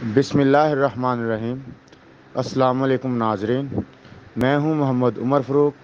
बिसमीम अस्सलाम नाजरीन। मैं हूँ मोहम्मद उमर फ़रूक।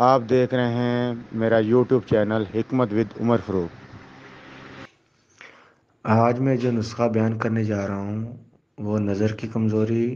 आप देख रहे हैं मेरा यूट्यूब चैनल हमत विद उमर फ़रूक। आज मैं जो नुस्खा बयान करने जा रहा हूँ वो नज़र की कमज़ोरी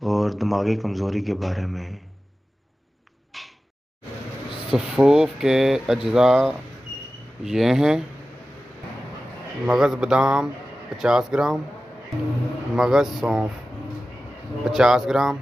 और दिमागी कमज़ोरी के बारे में। सफ़ूफ़ के अज्जा ये हैं। मगज़ बादाम 50 ग्राम मगज़ सौंफ पचास ग्राम।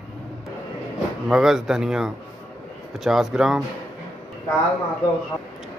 मगज़ धनिया पचास ग्राम।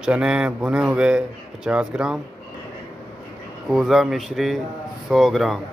चने भुने हुए पचास ग्राम। कोज़ा मिश्री सौ ग्राम।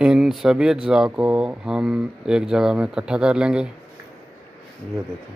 इन सभी अज्जा को हम एक जगह में इकट्ठा कर लेंगे। ये देखें।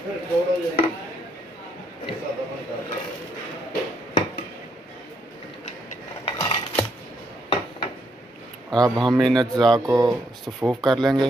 अब हम इन अज्जा को सफूफ कर लेंगे।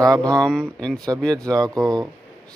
अब हम इन सभी अज्जा को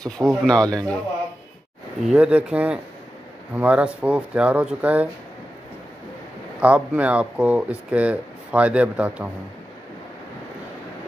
सफूफ बना लेंगे। ये देखें, हमारा सफूफ तैयार हो चुका है। अब मैं आपको इसके फ़ायदे बताता हूँ।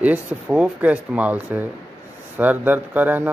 इस सफूफ के इस्तेमाल से सर दर्द का रहना,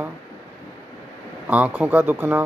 आँखों का दुखना,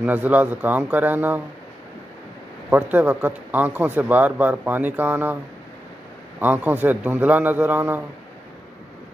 नज़ला ज़ुकाम का रहना, पढ़ते वक्त आँखों से बार बार पानी का आना, आँखों से धुंधला नज़र आना,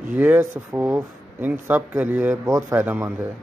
ये सफूफ इन सब के लिए बहुत फ़ायदेमंद है।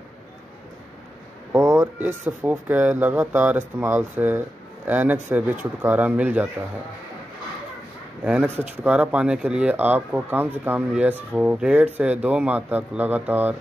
और इस सफूफ के लगातार इस्तेमाल से एनक से भी छुटकारा मिल जाता है। एनक से छुटकारा पाने के लिए आपको कम से कम ये सफूफ डेढ़ से दो माह तक लगातार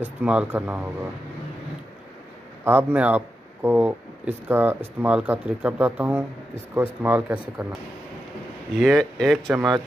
इस्तेमाल करना होगा। अब मैं आपको इसका इस्तेमाल का तरीका बताता हूँ, इसको इस्तेमाल कैसे करना। ये एक चम्मच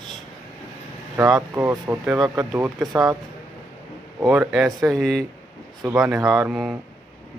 रात को सोते वक्त दूध के साथ और ऐसे ही सुबह नहार मुँह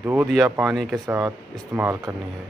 दूध या पानी के साथ इस्तेमाल करनी है।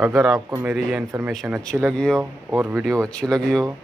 अगर आपको मेरी ये इन्फॉर्मेशन अच्छी लगी हो और वीडियो अच्छी लगी हो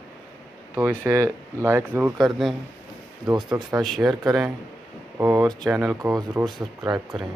तो इसे लाइक ज़रूर कर दें, दोस्तों के साथ शेयर करें और चैनल को ज़रूर सब्सक्राइब करें।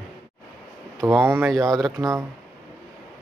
दुआओं में याद रखना।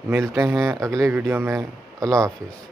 मिलते हैं अगले वीडियो में। अल्लाह हाफिज़।